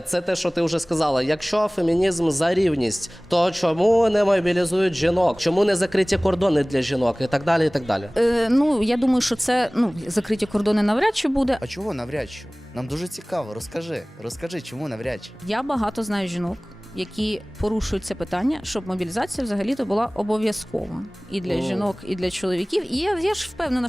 Це те, що ти вже сказала. Якщо фемінізм за рівність, то чому не мобілізують жінок? Чому не закриті кордони для жінок і так далі, і так далі. Е, ну я думаю, що це ну закриті кордони навряд чи буде. А чого навряд чи? Нам дуже цікаво. Розкажи, розкажи, чому навряд чи? Я багато знаю жінок, які порушують це питання, щоб мобілізація взагалі-то була обов'язкова і для О. жінок, і для чоловіків. І я, я ж впевнена,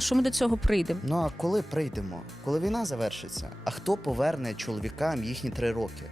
що ми до цього прийдемо. Ну а коли прийдемо? Коли війна завершиться? А хто поверне чоловікам їхні три роки?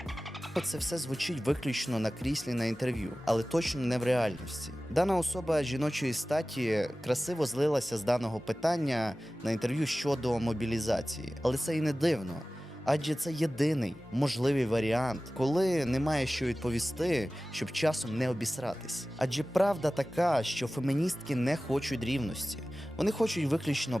Це все звучить виключно на кріслі на інтерв'ю, але точно не в реальності. Дана особа жіночої статі красиво злилася з даного питання на інтерв'ю щодо мобілізації, але це і не дивно. Адже це єдиний можливий варіант, коли немає що відповісти, щоб часом не обісратись. Адже правда така, що феміністки не хочуть рівності, вони хочуть виключно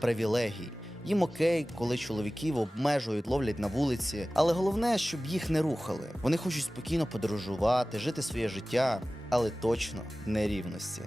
привілегій. Їм окей, коли чоловіків обмежують, ловлять на вулиці, але головне, щоб їх не рухали. Вони хочуть спокійно подорожувати, жити своє життя, але точно не рівності.